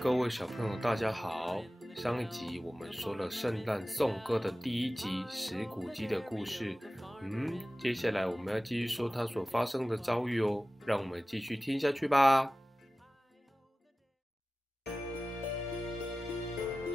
各位小朋友，大家好。上一集我们说了圣诞颂歌的第一集石谷鸡的故事，嗯，接下来我们要继续说它所发生的遭遇哦，让我们继续听下去吧。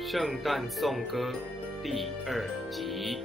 圣诞颂歌第二集，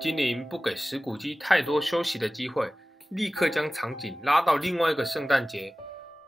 精灵不给石谷鸡太多休息的机会，立刻将场景拉到另外一个圣诞节。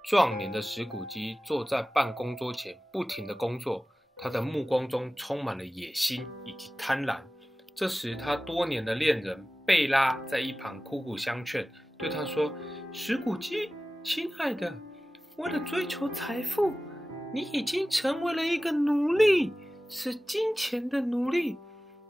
壮年的石谷鸡坐在办公桌前，不停的工作。他的目光中充满了野心以及贪婪。这时，他多年的恋人贝拉在一旁苦苦相劝，对他说：“石谷鸡，亲爱的，为了追求财富，你已经成为了一个奴隶，是金钱的奴隶。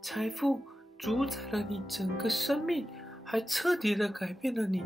财富主宰了你整个生命，还彻底的改变了你。”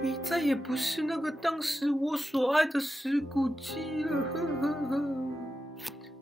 你再也不是那个当时我所爱的石谷鸡了。呵呵呵。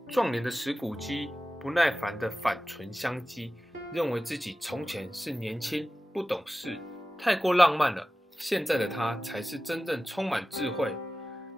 壮年的石谷鸡不耐烦的反唇相讥，认为自己从前是年轻、不懂事、太过浪漫了。现在的他才是真正充满智慧。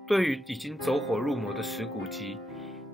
对于已经走火入魔的石谷鸡，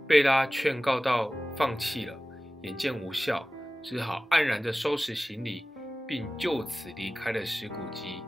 贝拉劝告到放弃了，眼见无效，只好黯然的收拾行李，并就此离开了石谷机。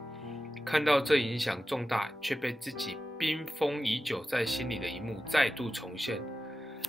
看到这影响重大却被自己冰封已久在心里的一幕再度重现，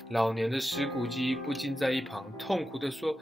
老年的石谷机不禁在一旁痛苦地说：“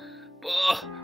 不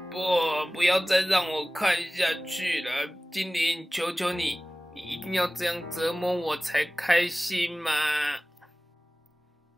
不，不要再让我看下去了，精灵，求求你，你一定要这样折磨我才开心吗？”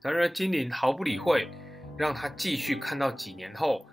然而精灵毫不理会，让他继续看到几年后，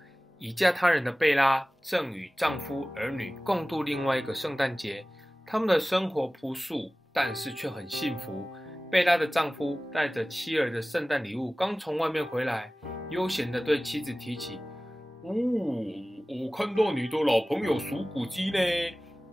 已嫁他人的贝拉正与丈夫儿女共度另外一个圣诞节。他们的生活朴素，但是却很幸福。贝拉的丈夫带着妻儿的圣诞礼物刚从外面回来，悠闲地对妻子提起：“哦，我看到你的老朋友鼠谷鸡呢，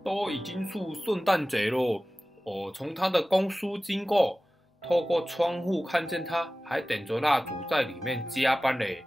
都已经是圣诞节了。我从他的公司经过，透过窗户看见他还点着蜡烛在里面加班嘞。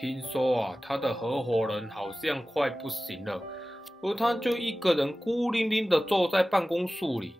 听说啊，他的合伙人好像快不行了。”而他就一个人孤零零的坐在办公室里，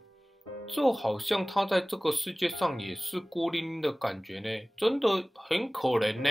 就好像他在这个世界上也是孤零零的感觉呢，真的很可怜呢。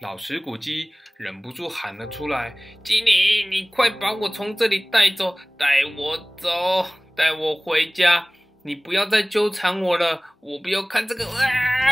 老石骨鸡忍不住喊了出来：“精灵，你快把我从这里带走，带我走，带我回家！你不要再纠缠我了，我不要看这个，啊，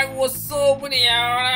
我受不了了。”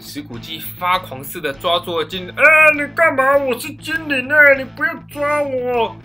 石谷鸡发狂似的抓住了精灵，啊！你干嘛？我是精灵啊！你不要抓我！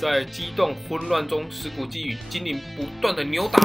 在激动混乱中，石谷鸡与精灵不断的扭打。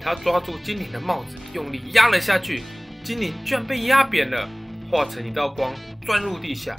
他抓住精灵的帽子，用力压了下去，精灵居然被压扁了，化成一道光钻入地下。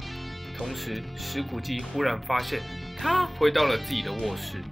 同时，石谷鸡忽然发现，他回到了自己的卧室。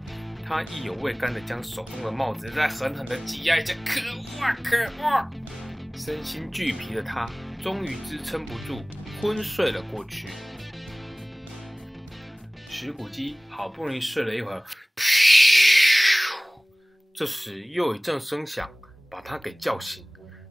他意犹未尽的将手中的帽子再狠狠的挤压一下，可恶啊，可恶！身心俱疲的他终于支撑不住，昏睡了过去。石谷鸡好不容易睡了一会儿，这时又一阵声响把他给叫醒，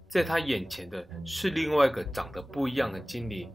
在他眼前的是另外一个长得不一样的精灵。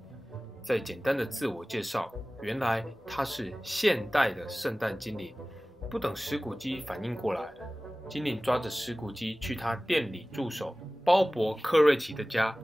在简单的自我介绍，原来他是现代的圣诞精灵。不等石谷鸡反应过来，金领抓着石谷鸡去他店里驻守鲍勃克瑞奇的家。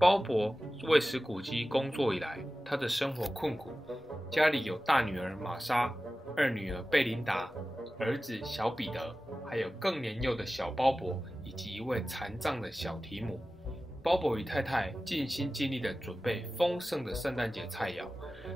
鲍勃为石谷鸡工作以来，他的生活困苦，家里有大女儿玛莎、二女儿贝琳达、儿子小彼得，还有更年幼的小鲍勃以及一位残障的小提姆。鲍勃与太太尽心尽力地准备丰盛的圣诞节菜肴。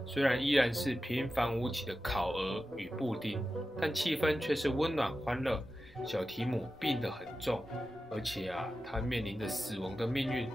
虽然依然是平凡无奇的烤鹅与布丁，但气氛却是温暖欢乐。小提姆病得很重，而且啊，他面临着死亡的命运。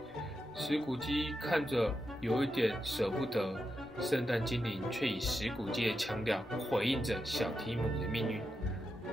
石谷鸡看着有一点舍不得，圣诞精灵却以石谷鸡的腔调回应着小提姆的命运。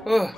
呃，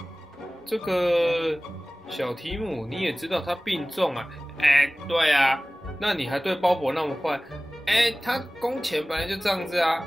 这个小提姆你也知道他病重啊？哎，对啊，那你还对鲍勃那么坏？哎，他工钱本来就这样子啊！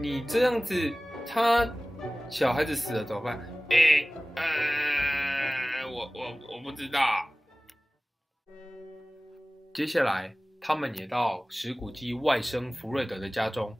你这样子，他小孩子死了怎么办？哎，呃，我我我不知道。接下来，他们也到石谷鸡外甥福瑞德的家中。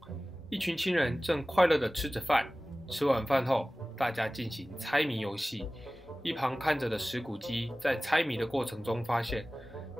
一群亲人正快乐的吃着饭。吃完饭后，大家进行猜谜游戏。一旁看着的石谷鸡在猜谜的过程中发现，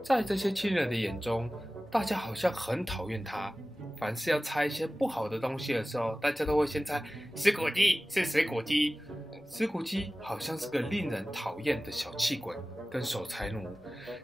在这些亲人的眼中，大家好像很讨厌他。凡是要猜一些不好的东西的时候，大家都会先猜石谷鸡是石谷鸡。石谷鸡好像是个令人讨厌的小气鬼跟守财奴，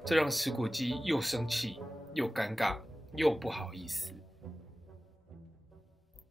这让石谷鸡又生气又尴尬又不好意思。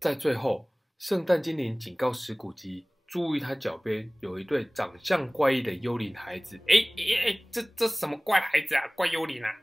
在最后，圣诞精灵警告石谷鸡，注意他脚边有一对长相怪异的幽灵孩子。哎哎哎，这这什么怪孩子啊？怪幽灵啊？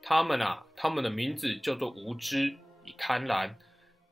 他们啊，他们的名字叫做无知。以贪婪，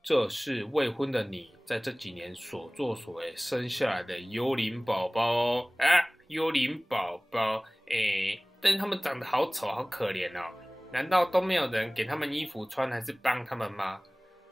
这是未婚的你在这几年所作所为生下来的幽灵宝宝哦。啊，幽灵宝宝，哎，但是他们长得好丑，好可怜哦。难道都没有人给他们衣服穿，还是帮他们吗？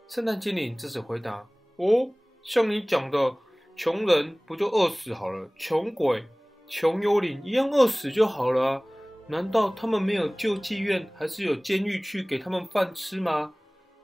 圣诞精灵这时回答：哦，像你讲的，穷人不就饿死好了？穷鬼、穷幽灵一样饿死就好了。难道他们没有救济院，还是有监狱去给他们饭吃吗？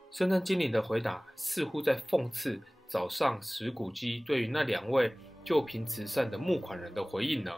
圣诞精灵的回答似乎在讽刺早上石谷鸡对于那两位救贫慈善的募款人的回应呢。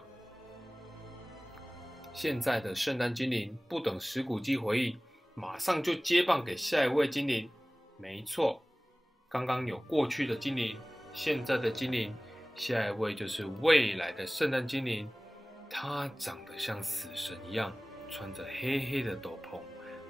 现在的圣诞精灵不等石谷鸡回应，马上就接棒给下一位精灵。没错，刚刚有过去的精灵，现在的精灵，下一位就是未来的圣诞精灵。他长得像死神一样，穿着黑黑的斗篷，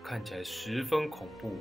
看起来十分恐怖。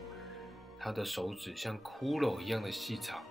他的手指像骷髅一样的细长，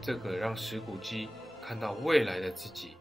这个让石谷鸡看到未来的自己，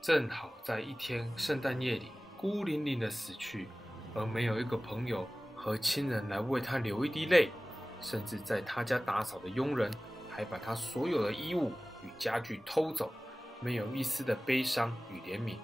正好在一天圣诞夜里孤零零的死去，而没有一个朋友和亲人来为他流一滴泪，甚至在他家打扫的佣人还把他所有的衣物与家具偷走，没有一丝的悲伤与怜悯。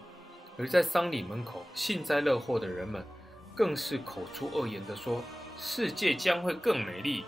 而在丧礼门口幸灾乐祸的人们，更是口出恶言的说。世界将会更美丽。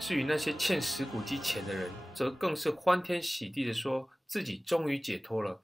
至于那些欠石骨鸡钱的人，则更是欢天喜地的说自己终于解脱了。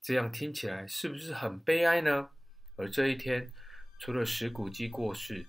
这样听起来是不是很悲哀呢？而这一天，除了石骨鸡过世，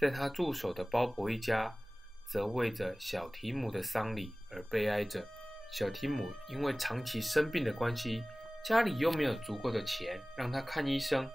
在他驻守的包伯一家，则为着小提姆的丧礼而悲哀着。小提姆因为长期生病的关系，家里又没有足够的钱让他看医生，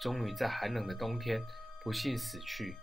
终于在寒冷的冬天不幸死去。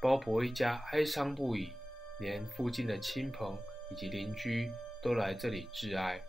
鲍勃一家哀伤不已，连附近的亲朋以及邻居都来这里致哀。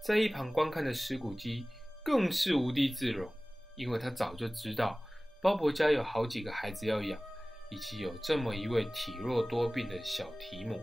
在一旁观看的石谷鸡更是无地自容，因为他早就知道鲍勃家有好几个孩子要养，以及有这么一位体弱多病的小提姆。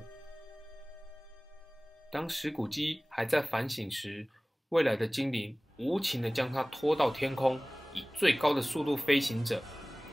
当石谷鸡还在反省时，未来的精灵无情地将他拖到天空，以最高的速度飞行着。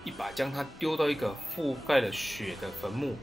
一把将他丢到一个覆盖了雪的坟墓，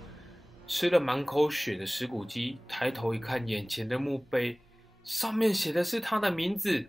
吃了满口血的石骨鸡抬头一看，眼前的墓碑上面写的是他的名字，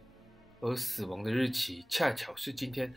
而死亡的日期恰巧是今天。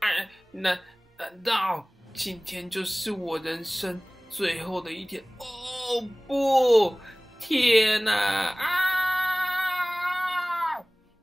哎，难难道今天就是我人生最后的一天？哦不，天哪！啊！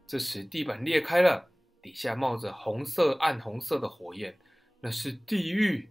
这时地板裂开了，底下冒着红色、暗红色的火焰。那是地狱，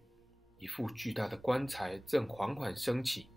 一副巨大的棺材正缓缓升起，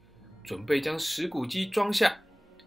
准备将石骨鸡装下。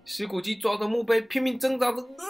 石骨鸡抓着墓碑，拼命挣扎着。啊！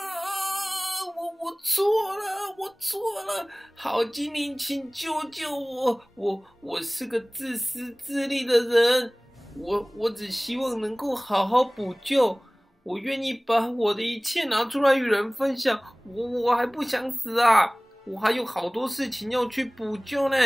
我我错了，我错了！好精灵，请救救我！我我是个自私自利的人，我我只希望能够好好补救。我愿意把我的一切拿出来与人分享。我我还不想死啊！我还有好多事情要去补救呢，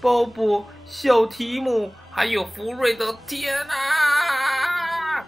鲍勃、小提姆，还有福瑞德。天哪！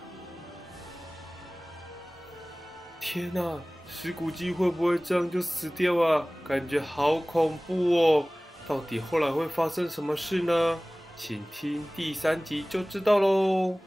天哪！石骨鸡会不会这样就死掉啊？感觉好恐怖哦！到底后来会发生什么事呢？请听第三集就知道喽。